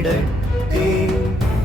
ഇറങ്ങിടട്ടെ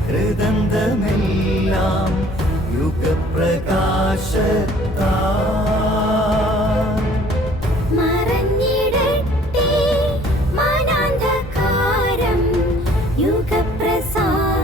ഹൃദന്തമെല്ലാം യുഗപ്രകാശത്താ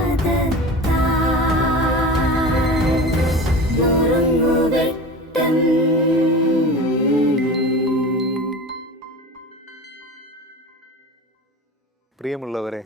യുഗപ്രസാദത്താൽ. പ്രിയമുള്ളവരെ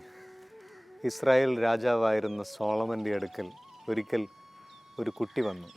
ഇസ്രായേൽ രാജാവായിരുന്ന സോളമന്റെ അടുക്കൽ ഒരിക്കൽ ഒരു കുട്ടി വന്നു.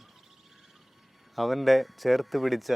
അവന്റെ ചേർത്ത് പിടിച്ച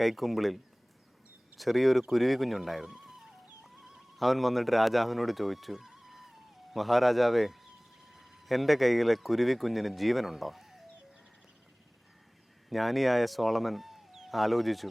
കൈക്കുമ്പിളിൽ ചെറിയൊരു കുരുവി കുഞ്ഞുണ്ടായിരുന്നു. അവൻ വന്നിട്ട് രാജാവിനോട് ചോദിച്ചു മഹാരാജാവേ എന്റെ കയ്യിലെ കുരുവി കുഞ്ഞിന് ജീവനുണ്ടോ? ജ്ഞാനിയായ സോളമൻ ആലോചിച്ചു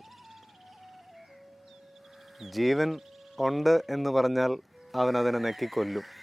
ജീവൻ ഉണ്ട് എന്ന് പറഞ്ഞാൽ അവൻ അതിനെ നെക്കിക്കൊല്ലും.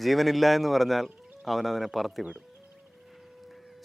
ജീവനില്ല എന്ന് പറഞ്ഞാൽ അവൻ അതിനെ പറത്തിവിടും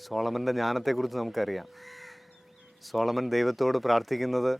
സോളമന്റെ ജ്ഞാനത്തെക്കുറിച്ച് നമുക്കറിയാം. സോളമൻ ദൈവത്തോട് പ്രാർത്ഥിക്കുന്നത്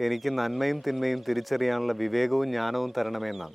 എനിക്ക് നന്മയും തിന്മയും തിരിച്ചറിയാനുള്ള വിവേകവും ജ്ഞാനവും തരണമെന്നാണ്.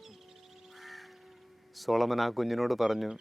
സോളമൻ ആ കുഞ്ഞിനോട് പറഞ്ഞു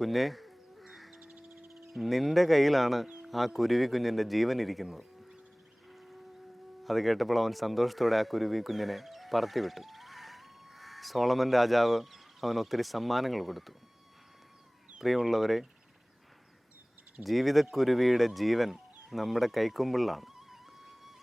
കുഞ്ഞെ നിന്റെ കയ്യിലാണ് ആ കുരുവി കുഞ്ഞിന്റെ ജീവൻ ഇരിക്കുന്നത്. അത് കേട്ടപ്പോൾ അവൻ സന്തോഷത്തോടെ ആ കുരുവി കുഞ്ഞിനെ പറത്തിവിട്ടു സോളമൻ രാജാവ് അവൻ ഒത്തിരി സമ്മാനങ്ങൾ കൊടുത്തു. പ്രിയമുള്ളവരെ ജീവിതക്കുരുവിയുടെ ജീവൻ നമ്മുടെ കൈക്കുമ്പിളിലാണ്.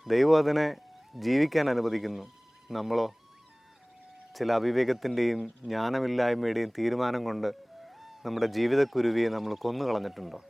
ദൈവം അതിനെ ജീവിക്കാൻ അനുവദിക്കുന്നു. നമ്മളോ? ചില അവിവേകത്തിന്റെയും ജ്ഞാനമില്ലായ്മയുടെയും തീരുമാനം കൊണ്ട് നമ്മുടെ ജീവിതക്കുരുവിയെ നമ്മൾ കൊന്നു കളഞ്ഞിട്ടുണ്ടോ?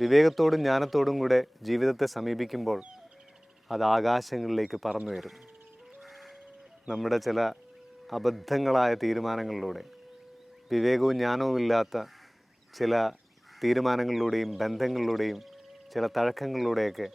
വിവേകത്തോടും ജ്ഞാനത്തോടും കൂടെ ജീവിതത്തെ സമീപിക്കുമ്പോൾ അത് ആകാശങ്ങളിലേക്ക് പറന്നു വരും. നമ്മുടെ ചില അബദ്ധങ്ങളായ തീരുമാനങ്ങളിലൂടെ വിവേകവും ജ്ഞാനവും ഇല്ലാത്ത ചില തീരുമാനങ്ങളിലൂടെയും ബന്ധങ്ങളിലൂടെയും ചില തഴക്കങ്ങളിലൂടെയൊക്കെ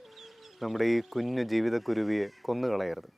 നമ്മുടെ ഈ കുഞ്ഞു ജീവിതക്കുരുവിയെ കൊന്നുകളയരുത്.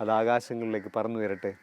അത് ആകാശങ്ങളിലേക്ക് പറന്നു വരട്ടെ.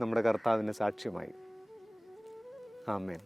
നമ്മുടെ കർത്താവിന്റെ സാക്ഷ്യമായി. ആമേൻ.